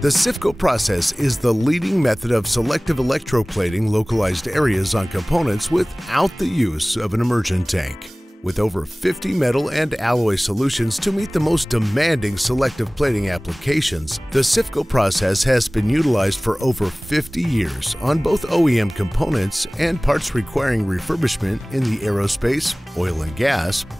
The SIFCO process is the leading method of selective electroplating localized areas on components without the use of an immersion tank. With over 50 metal and alloy solutions to meet the most demanding selective plating applications, the SIFCO process has been utilized for over 50 years on both OEM components and parts requiring refurbishment in the aerospace, oil and gas,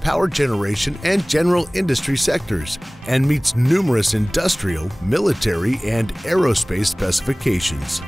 power generation, and general industry sectors, and meets numerous industrial, military, and aerospace specifications.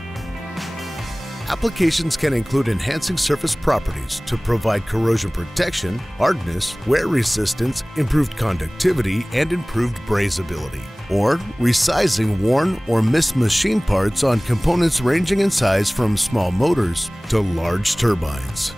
Applications can include enhancing surface properties to provide corrosion protection, hardness, wear resistance, improved conductivity, and improved brazeability. Or resizing worn or missed machine parts on components ranging in size from small motors to large turbines.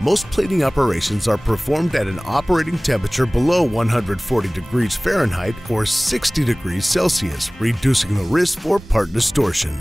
Most plating operations are performed at an operating temperature below 140 degrees Fahrenheit or 60 degrees Celsius, reducing the risk for part distortion.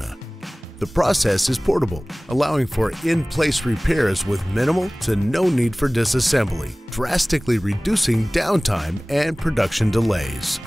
The process is portable, allowing for in-place repairs with minimal to no need for disassembly, drastically reducing downtime and production delays.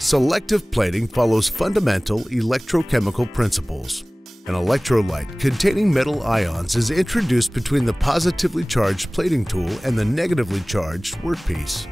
Selective plating follows fundamental electrochemical principles. An electrolyte containing metal ions is introduced between the positively charged plating tool and the negatively charged workpiece.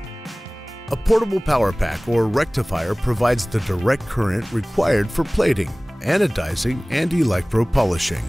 A portable power pack or rectifier provides the direct current required for plating, anodizing, and electropolishing.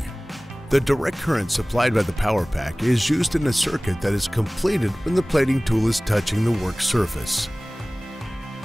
The direct current supplied by the power pack is used in a circuit that is completed when the plating tool is touching the work surface.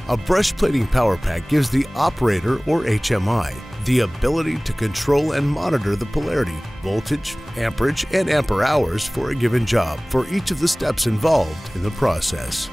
A brush plating power pack gives the operator or HMI the ability to control and monitor the polarity, voltage, amperage, and ampere hours for a given job for each of the steps involved in the process.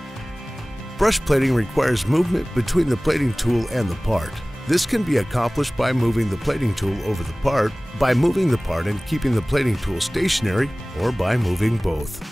Brush plating requires movement between the plating tool and the part. This can be accomplished by moving the plating tool over the part, by moving the part and keeping the plating tool stationary, or by moving both.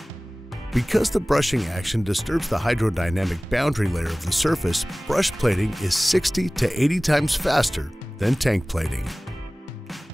Because the brushing action disturbs the hydrodynamic boundary layer of the surface, brush plating is 60 to 80 times faster than tank plating.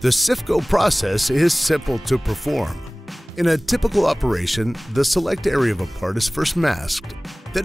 The SIFCO process is simple to perform. In a typical operation, the select area of a part is first masked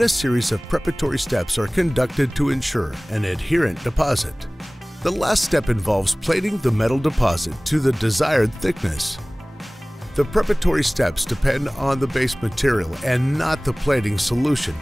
a series of preparatory steps are conducted to ensure an adherent deposit. The last step involves plating the metal deposit to the desired thickness. The preparatory steps depend on the base material and not the plating solution.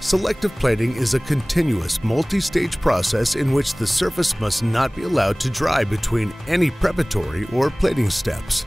Selective plating is a continuous multi-stage process in which the surface must not be allowed to dry between any preparatory or plating steps.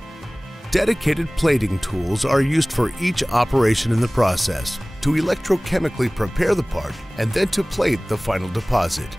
Dedicated plating tools are used for each operation in the process to electrochemically prepare the part and then to plate the final deposit.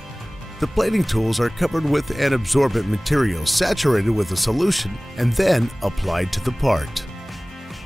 The plating tools are covered with an absorbent material saturated with a solution and then applied to the part.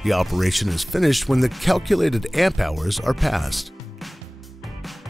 The operation is finished when the calculated amp hours are passed.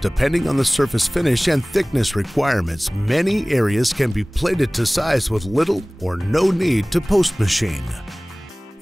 Depending on the surface finish and thickness requirements, many areas can be plated to size with little or no need to post machine.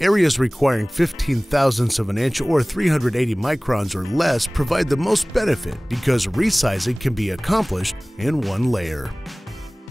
Areas requiring 15 thousandths of an inch or 380 microns or less provide the most benefit because resizing can be accomplished in one layer.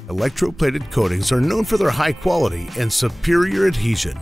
Electroplated coatings are known for their high quality and superior adhesion.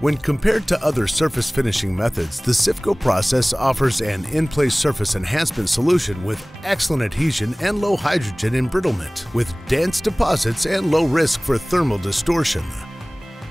When compared to other surface finishing methods, the SIFCO process offers an in-place surface enhancement solution with excellent adhesion and low hydrogen embrittlement, with dense deposits and low risk for thermal distortion.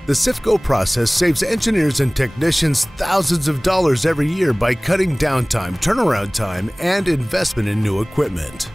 The SIFCO process saves engineers and technicians thousands of dollars every year by cutting downtime, turnaround time, and investment in new equipment.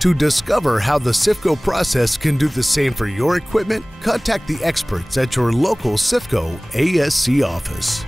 To discover how the SIFCO process can do the same for your equipment, contact the experts at your local SIFCO ASC office.